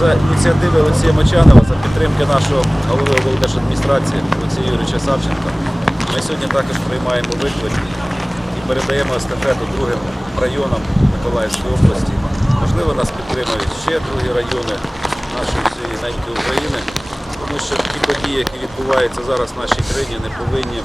за ініціативи Олексія Мочанова, за підтримки нашого голови облдержадміністрації Олексія Юрійовича Савченка. Ми сьогодні також приймаємо виклик і передаємо естафету другим районам Миколаївської області. Можливо, нас підтримують ще другі райони нашої всієї ненької України, тому що ті події, які відбуваються зараз в нашій країні, не повинні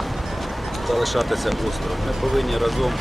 залишатися осторонь. Ми повинні разом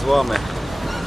з вами,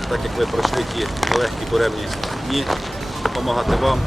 так як ви пройшли ті нелегкі буремні дні, допомагати вам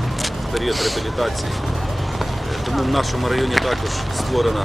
в період реабілітації. Е, Тому в нашому районі також створена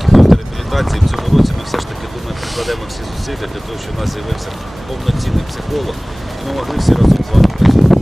кімната реабілітації. В цьому році ми все ж таки думаю, прикладемо всі зусилля для того, щоб у нас з'явився повноцінний психолог, і ми могли всі разом з вами працювати.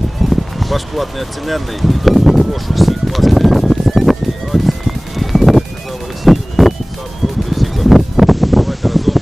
Ваш плат не оціненний і тому прошу всіх вас цієї акції. І як казав Олексій Юрійович, сам роблю всіх. Давайте разом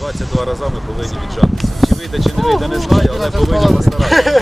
22 рази ми повинні віджатися. Чи вийде, чи не вийде, не знаю, але повинні постаратися.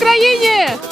Україні!